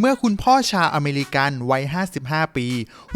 เมื่อคุณพ่อชาวอเมริกันวัย 55 ปี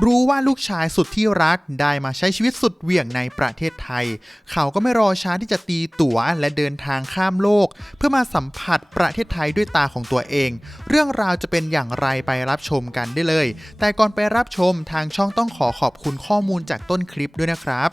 รู้ว่าลูกชายสุดที่รักได้มาใช้ชีวิตสุดเหวี่ยงในประเทศไทย เขาก็ไม่รอช้าที่จะตีตั๋วและเดินทางข้ามโลก เพื่อมาสัมผัสประเทศไทยด้วยตาของตัวเอง เรื่องราวจะเป็นอย่างไรไปรับชมกันได้เลย แต่ก่อนไปรับชมทางช่องต้องขอขอบคุณข้อมูลจากต้นคลิปด้วยนะครับ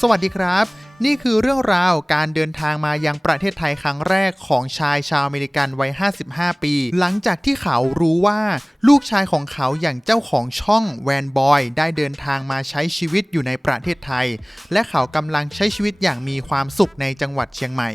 สวัสดีครับ นี่คือเรื่องราวการเดินทางมายังประเทศไทยครั้งแรกของชายชาวอเมริกันวัย 55 ปี หลังจากที่เขารู้ว่าลูกชายของเขาอย่างเจ้าของช่องแวนบอยได้เดินทางมาใช้ชีวิตอยู่ในประเทศไทย และเขากำลังใช้ชีวิตอย่างมีความสุขในจังหวัดเชียงใหม่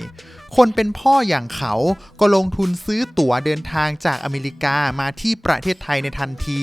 คนเป็นพ่ออย่างเขาก็ลงทุนซื้อตั๋วเดินทางจากอเมริกามาที่ประเทศไทยในทันที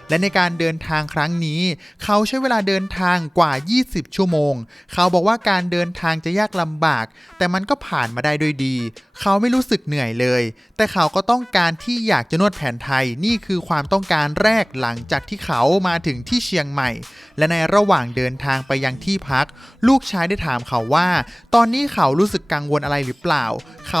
และในการเดินทางครั้งนี้ เขาใช้เวลาเดินทางกว่า 20 ชั่วโมง เขาบอกว่าการเดินทางจะยากลำบาก แต่มันก็ผ่านมาได้ด้วยดี เขาไม่รู้สึกเหนื่อยเลย แต่เขาก็ต้องการที่อยากจะนวดแผนไทยนี่คือความความต้องการแรกหลังจากที่เขามาถึงที่เชียงใหม่ และในระหว่างเดินทางไปยังที่พัก ลูกชายได้ถามเขาว่า ตอนนี้เขารู้สึกกังวลอะไรหรือเปล่า เขา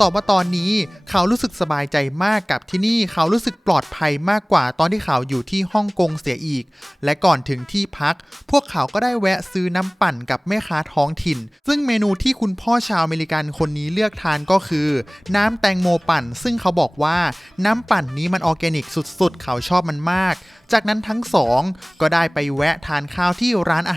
ตอบว่าตอนนี้เขารู้สึกสบายใจมากกับที่นี่เขารู้สึกปลอดภัยมากกว่าตอนที่เขาอยู่ที่ฮ่องกงเสียอีก และก่อนถึงที่พัก พวกเขาก็ได้แวะซื้อน้ำปั่นกับแม่ค้าท้องถิ่น ซึ่งเมนูที่คุณพ่อชาวอเมริกันคนนี้เลือกทานก็คือ น้ำแตงโมปั่น ซึ่งเขาบอกว่าน้ำปั่นนี้มันออร์แกนิกสุดๆเขาชอบมันมาก จากนั้นทั้งสองก็ได้ไปแวะทานข้าวที่ร้านอา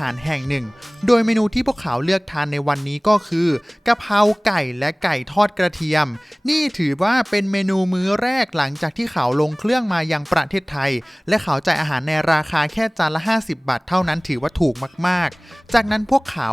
หารแห่งหนึ่ง โดยเมนูที่พวกเขาเลือกทานในวันนี้ก็คือกะเพราไก่และไก่ทอดกระเทียม นี่ถือว่าเป็นเมนูมื้อแรกหลังจากที่เขาลงเครื่องมายังประเทศไทย และเขาจ่ายอาหารในราคาแค่จานละ 50 บาทเท่านั้นถือว่าถูกมาก ๆ จากนั้นพวกเขา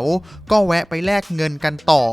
ก็แวะไปแลกเงินกันต่อ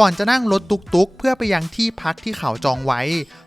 ก่อนจะนั่งรถตุกๆ เพื่อไปยังที่พักที่เขาจองไว้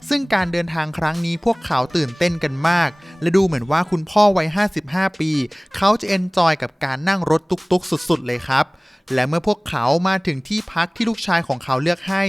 ซึ่งการเดินทางครั้งนี้พวกเขาตื่นเต้นกันมาก และดูเหมือนว่าคุณณพ่อวัย 55 ปี เขาจะเอนจอยกับการนั่งรถตุกๆ สุดๆ เลยครับ และเมื่อพวกเขามาถึงที่พักที่ลูกชายของเขาเลือกให้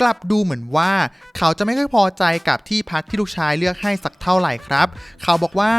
กลับดูเหมือนว่า เขาจะไม่ค่อยพอใจกับที่พักที่ลูกชายเลือกให้สักเท่าไหร่ครับ เขาบอกว่า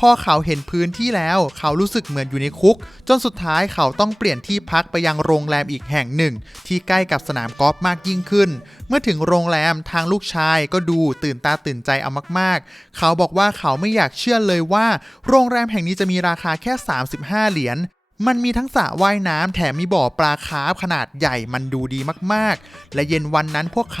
พอเขาเห็นพื้นที่แล้ว เขารู้สึกเหมือนอยู่ในคุก จนสุดท้ายเขาต้องเปลี่ยนที่พักไปยังโรงแรมอีกแห่งหนึ่ง ที่ใกล้กับสนามกอล์ฟมากยิ่งขึ้น เมื่อถึงโรงแรมทางลูกชายก็ดูตื่นตาตื่นใจเอามาก ๆ เขาบอกว่าเขาไม่อยากเชื่อเลยว่า โรงแรมแห่งนี้จะมีราคาแค่ 35 เหรียญ มันมีทั้งสระว่ายน้ำแถมมีบ่อปลาคาร์ฟขนาดใหญ่มันดูดีมากๆ และเย็นวันนั้นพวกเ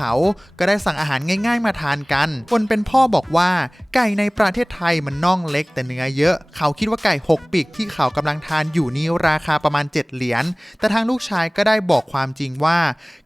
ขาก็ได้สั่งอาหารง่าย ๆ มาทานกัน คนเป็นพ่อบอกว่า ไก่ในประเทศไทยมันน่องเล็กแต่เนื้อเยอะ เขาคิดว่าไก่ 6 ปีกที่เขากำลังทานอยู่นี้ราคาประมาณ 7 เหรียญแต่ทางลูกชายก็ได้บอกความจริงว่า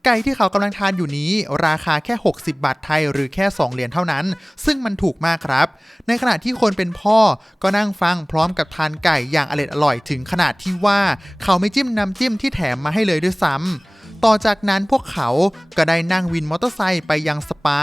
ไก่ที่เขากำลังทานอยู่นี้ ราคาแค่ 60 บาทไทยหรือแค่ 2 เหรียญเท่านั้น ซึ่งมันถูกมากครับ ในขณะที่คนเป็นพ่อก็นั่งฟังพร้อมกับทานไก่อย่างอร่อยอร่อยถึงขนาดที่ว่าเขาไม่จิ้มน้ำจิ้มที่แถมมาให้เลยด้วยซ้ำ ต่อจากนั้นพวกเขาก็ได้นั่งวินมอเตอร์ไซค์ไปยังสปา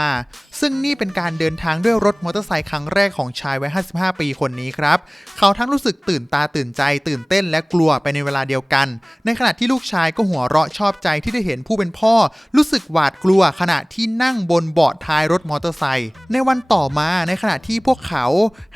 ซึ่งนี่เป็นการเดินทางด้วยรถมอเตอร์ไซค์ครั้งแรกของชายวัย 55 ปีคนนี้ครับ เขาทั้งรู้สึกตื่นตาตื่นใจ ตื่นเต้นและกลัวไปในเวลาเดียวกัน ในขณะที่ลูกชายก็หัวเราะชอบใจที่ได้เห็นผู้เป็นพ่อ รู้สึกหวาดกลัวขณะที่นั่งบนเบาะท้ายรถมอเตอร์ไซค์ในวันต่อมาในขณะที่พวกเขา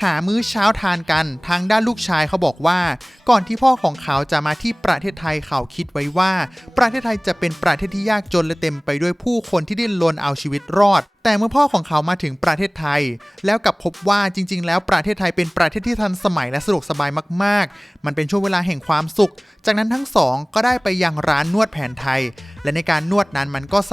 หามื้อเช้าทานกัน ทางด้านลูกชายเขาบอกว่า ก่อนที่พ่อของเขาจะมาที่ประเทศไทยเขาคิดไว้ว่า ประเทศไทยจะเป็นประเทศที่ยากจนและเต็มไปด้วยผู้คนที่ดิ้นรนเอาชีวิตรอดแต่เมื่อพ่อของเขามาถึงประเทศไทย แล้วกลับพบว่าจริง ๆ แล้วประเทศไทยเป็นประเทศที่ทันสมัยและสะดวกสบายมาก ๆ มันเป็นช่วงเวลาแห่งความสุข จากนั้นทั้งสองก็ได้ไปยังร้านนวดแผนไทย และในการนวดนั้นมันก็ส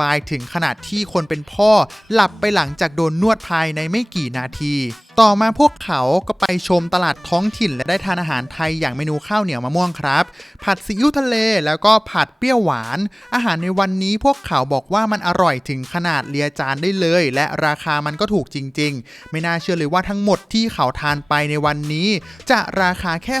บายถึงขนาดที่คนเป็นพ่อ หลับไปหลังจากโดนนวดภายในไม่กี่นาที ต่อมาพวกเขาก็ไปชมตลาดท้องถิ่น และได้ทานอาหารไทยอย่างเมนูข้าวเหนียวมะม่วงครับ ผัดซีอิ๊วทะเลแล้วก็ผัดเปรี้ยวหวาน อาหารในวันนี้พวกเขาบอกว่ามันอร่อยถึงขนาดเลียจานได้เลยและราคามันก็ถูกจริง ๆ ไม่น่าเชื่อเลยว่าทั้งหมดที่เขาทานไปในวันนี้ จะราคาแค่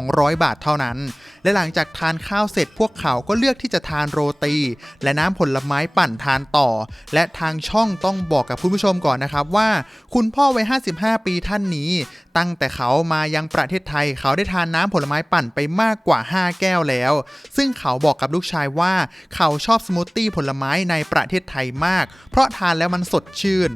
200 บาทเท่านั้น และหลังจากทานข้าวเสร็จพวกเขาก็เลือกที่จะทานโรตี และน้ำผลไม้ปั่นทานต่อ และทางช่องต้องบอกกับคุณผู้ชมก่อนนะครับว่า คุณพ่อวัย 55 ปีท่านนี้ ตั้งแต่เขามายังประเทศไทย เขาได้ทานน้ำผลไม้ปั่นไปมากกว่า 5 แก้วแล้ว ซึ่งเขาบอกกับลูกชายว่า เขาชอบสมูทตี้ผลไม้ในประเทศไทยมาก เพราะทานแล้วมันสดชื่น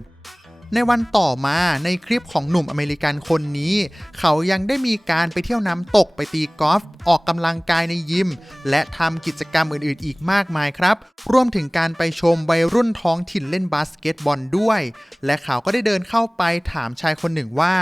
ในวันต่อมาในคลิปของหนุ่มอเมริกันคนนี้ เขายังได้มีการไปเที่ยวน้ำตกไปตีกอล์ฟออกกำลังกายในยิม และทำกิจกรรมอื่นๆ อีกมากมายครับ รวมถึงการไปชมวัยรุ่นท้องถิ่นเล่นบาสเกตบอลด้วย และเขาก็ได้เดินเข้าไปถามชายคนหนึ่งว่า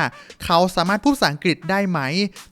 เขาสามารถพูดภาษาอังกฤษได้ไหม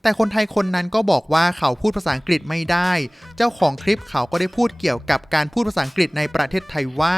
แต่คนไทยคนนั้นก็บอกว่าเขาพูดภาษาอังกฤษไม่ได้ เจ้าของคลิปเขาก็ได้พูดเกี่ยวกับการพูดภาษาอังกฤษในประเทศไทยว่า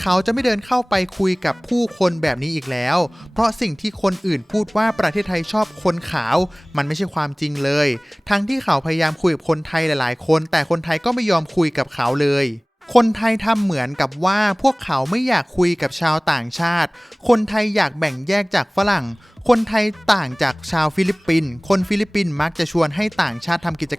เขาจะไม่เดินเข้าไปคุยกับผู้คนแบบนี้อีกแล้ว เพราะสิ่งที่คนอื่นพูดว่าประเทศไทยชอบคนขาว มันไม่ใช่ความจริงเลย ทั้งที่เขาพยายามคุยกับคนไทยหลาย ๆ คน แต่คนไทยก็ไม่ยอมคุยกับเขาเลยคนไทยทำเหมือนกับว่าพวกเขาไม่อยากคุยกับชาวต่างชาติ คนไทยอยากแบ่งแยกจากฝรั่ง คนไทยต่างจากชาวฟิลิปปินส์คนฟิลิปปินส์มักจะชวนให้ต่างชาติทำกิจ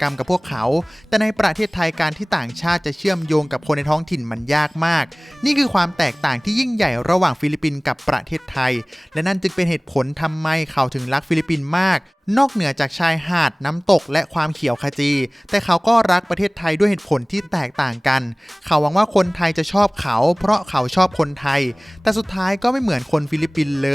กรรมกับพวกเขา แต่ในประเทศไทยการที่ต่างชาติจะเชื่อมโยงกับคนในท้องถิ่นมันยากมาก นี่คือความแตกต่างที่ยิ่งใหญ่ระหว่างฟิลิปปินส์กับประเทศไทย และนั่นจึงเป็นเหตุผลทำไมเขาถึงรักฟิลิปปินส์มาก นอกเหนือจากชายหาดน้ำตกและความเขียวขจี แต่เขาก็รักประเทศไทยด้วยเหตุผลที่แตกต่างกัน เขาหวังว่าคนไทยจะชอบเขา เพราะเขาชอบคนไทย แต่สุดท้ายก็ไม่เหมือนคนฟิลิปปินส์เล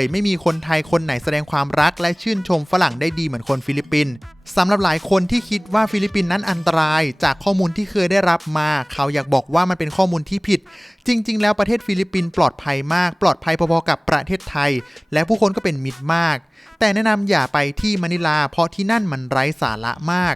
ย ไม่มีคนไทยคนไหนแสดงดงความรักและชื่นชมฝรั่งได้ดีเหมือนคนฟิลิปปินส์สำหรับหลายคนที่คิดว่าฟิลิปปินส์นั้นอันตราย จากข้อมูลที่เคยได้รับมา เขาอยากบอกว่ามันเป็นข้อมูลที่ผิด จริง ๆ แล้วประเทศฟิลิปปินส์ปลอดภัยมาก ปลอดภัยพอๆกับประเทศไทย และผู้คนก็เป็นมิตรมาก แต่แนะนำอย่าไปที่มะนิลา เพราะที่นั่นมันไร้สาระมาก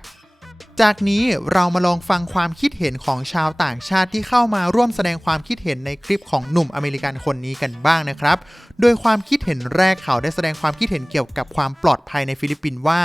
จากนี้เรามาลองฟังความคิดเห็นของชาวต่างชาติที่เข้ามาร่วมแสดงความคิดเห็นในคลิปของหนุ่มอเมริกันคนนี้กันบ้างนะครับ โดยความคิดเห็นแรกเขาได้แสดงความคิดเห็นเกี่ยวกับความปลอดภัยในฟิลิปปินส์ว่า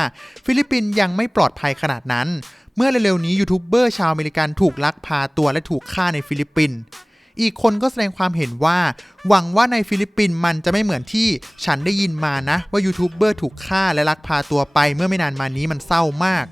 ฟิลิปปินส์ยังไม่ปลอดภัยขนาดนั้น เมื่อเร็วๆนี้ยูทูบเบอร์ชาวอเมริกันถูกลักพาตัวและถูกฆ่าในฟิลิปปินส์อีกคนก็แสดงความเห็นว่า หวังว่าในฟิลิปปินส์มันจะไม่เหมือนที่ฉันได้ยินมานะ ว่ายูทูบเบอร์ถูกฆ่าและลักพาตัวไปเมื่อไม่นานมานี้มันเศร้ามาก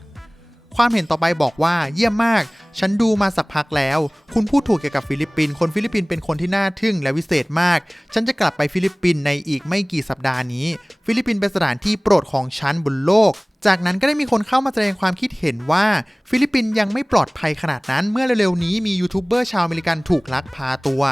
ความเห็นต่อไปบอกว่าเยี่ยมมาก ฉันดูมาสักพักแล้ว คุณพูดถูกเกี่ยวกับฟิลิปปินส์คนฟิลิปปินส์เป็นคนที่น่าทึ่งและวิเศษมาก ฉันจะกลับไปฟิลิปปินส์ในอีกไม่กี่สัปดาห์นี้ ฟิลิปปินส์เป็นสถานที่โปรดของฉันบนโลกจากนั้นก็ได้มีคนเข้ามาแสดงความคิดเห็นว่า ฟิลิปปินส์ยังไม่ปลอดภัยขนาดนั้น เมื่อเร็วๆนี้มียูทูบเบอร์ชาวอเมริกันถูกลักพาตัว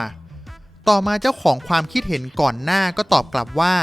ต่อมาเจ้าของความคิดเห็นก่อนหน้าก็ตอบกลับว่า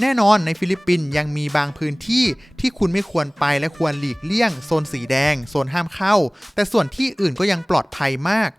แน่นอนในฟิลิปปินส์ยังมีบางพื้นที่ที่คุณไม่ควรไปและควรหลีกเลี่ยง โซนสีแดง โซนห้ามเข้า แต่ส่วนที่อื่นก็ยังปลอดภัยมาก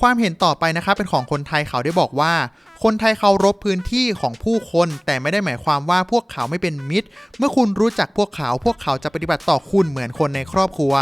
ความเห็นต่อไปนะครับเป็นของคนไทยเขาได้บอกว่า คนไทยเคารพพื้นที่ของผู้คน แต่ไม่ได้หมายความว่าพวกเขาไม่เป็นมิตร เมื่อคุณรู้จักพวกเขา พวกเขาจะปฏิบัติต่อคุณเหมือนคนในครอบครัว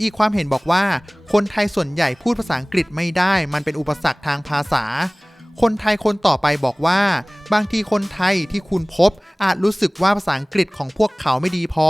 อีกความเห็นบอกว่า คนไทยส่วนใหญ่พูดภาษาอังกฤษไม่ได้ มันเป็นอุปสรรคทางภาษา คนไทยคนต่อไปบอกว่า บางทีคนไทยที่คุณพบ อาจรู้สึกว่าภาษาอังกฤษของพวกเขาไม่ดีพอ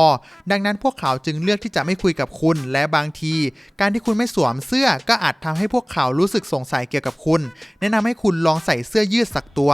ดังนั้นพวกเขาจึงเลือกที่จะไม่คุยกับคุณ และบางที การที่คุณไม่สวมเสื้อก็อาจทำให้พวกเขารู้สึกสงสัยเกี่ยวกับคุณ แนะนำให้คุณลองใส่เสื้อยืดสักตัว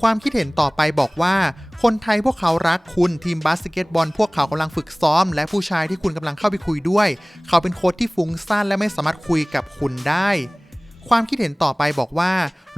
ความคิดเห็นต่อไปบอกว่า คนไทยพวกเขารักคุณทีมบาสเกตบอล พวกเขากำลังฝึกซ้อม และผู้ชายที่คุณกำลังเข้าไปคุยด้วย เขาเป็นโค้ชที่ฟุ้งซ่านและไม่สามารถคุยกับคุณได้ ความคิดเห็นต่อไปบอกว่า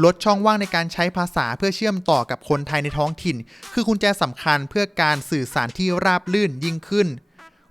ลดช่องว่างในการใช้ภาษาเพื่อเชื่อมต่อกับคนไทยในท้องถิ่น คือกุญแจสำคัญเพื่อการสื่อสารที่ราบลื่นยิ่งขึ้น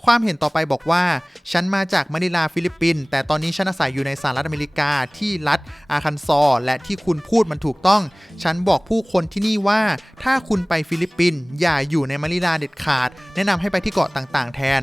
ความเห็นต่อไปบอกว่า ฉันมาจากมะนิลาฟิลิปปินส์แต่ตอนนี้ฉันอาศัยอยู่ในสหรัฐอเมริกาที่รัฐอาคันซอ และที่คุณพูดมันถูกต้อง ฉันบอกผู้คนที่นี่ว่า ถ้าคุณไปฟิลิปปินส์อย่าอยู่ในมะนิลาเด็ดขาด แนะนำให้ไปที่เกาะต่างๆ แทน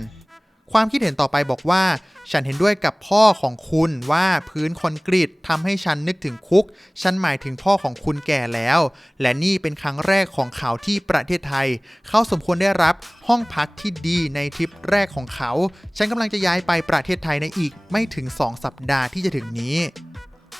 ความคิดเห็นต่อไปบอกว่า ฉันเห็นด้วยกับพ่อของคุณว่าพื้นคอนกรีตทำให้ฉันนึกถึงคุก ฉันหมายถึงพ่อของคุณแก่แล้ว และนี่เป็นครั้งแรกของเขาที่ประเทศไทย เขาสมควรได้รับห้องพักที่ดีในทริปแรกของเขา ฉันกำลังจะย้ายไปประเทศไทยในอีกไม่ถึง 2 สัปดาห์ที่จะถึงนี้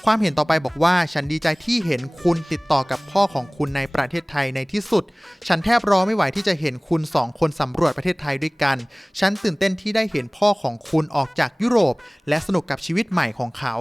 ความเห็นต่อไปบอกว่า ฉันดีใจที่เห็นคุณติดต่อกับพ่อของคุณในประเทศไทยในที่สุด ฉันแทบรอไม่ไหวที่จะเห็นคุณสองคนสำรวจประเทศไทยด้วยกัน ฉันตื่นเต้นที่ได้เห็นพ่อของคุณออกจากยุโรป และสนุกกับชีวิตใหม่ของเขา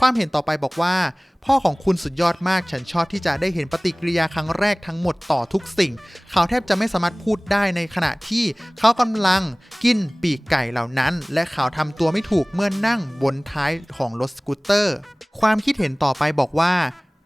ความเห็นต่อไปบอกว่า พ่อของคุณสุดยอดมาก ฉันชอบที่จะได้เห็นปฏิกิริยาครั้งแรกทั้งหมดต่อทุกสิ่ง เขาแทบจะไม่สามารถพูดได้ในขณะที่เขากำลังกินปีกไก่เหล่านั้น และเขาทำตัวไม่ถูกเมื่อนั่งบนท้ายของรถสกูตเตอร์ ความคิดเห็นต่อไปบอกว่า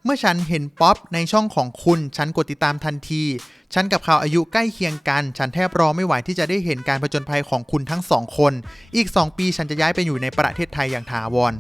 เมื่อฉันเห็นป๊อปในช่องของคุณ ฉันกดติดตามทันที ฉันกับเขาอายุใกล้เคียงกัน ฉันแทบรอไม่ไหวที่จะได้เห็นการผจญภัยของคุณทั้งสองคน อีก 2 ปีฉันจะย้ายไปอยู่ในประเทศไทยอย่างถาวร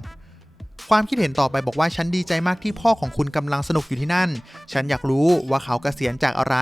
ความคิดเห็นต่อไปบอกว่าฉันดีใจมากที่พ่อของคุณกำลังสนุกอยู่ที่นั่น ฉันอยากรู้ว่าเขาเกษียณจากอะไร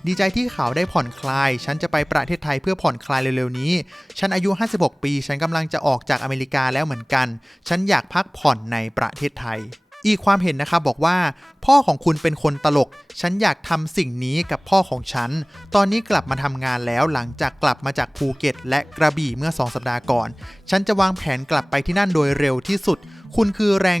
ดีใจที่เขาได้ผ่อนคลาย ฉันจะไปประเทศไทยเพื่อผ่อนคลายเร็วๆนี้ ฉันอายุ 56 ปี ฉันกำลังจะออกจากอเมริกาแล้วเหมือนกัน ฉันอยากพักผ่อนในประเทศไทย อีกความเห็นนะครับบอกว่า พ่อของคุณเป็นคนตลก ฉันอยากทำสิ่งนี้กับพ่อของฉัน ตอนนี้กลับมาทำงานแล้วหลังจากกลับมาจากภูเก็ต และกระบี่เมื่อ 2 สัปดาห์ก่อน ฉันจะวางแผนกลับไปที่นั่นโดยเร็วที่สุด คุณคือแรง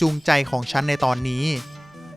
จูงใจของฉันในตอนนี้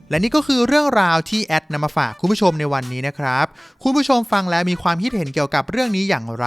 และนี่ก็คือเรื่องราวที่แอดนำมาฝากคุณผู้ชมในวันนี้นะครับ คุณผู้ชมฟังแล้วมีความคิดเห็นเกี่ยวกับเรื่องนี้อย่างไร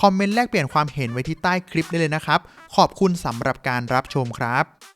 คอมเมนต์แลกเปลี่ยนความเห็นไว้ที่ใต้คลิปได้เลยนะครับ ขอบคุณสำหรับการรับชมครับ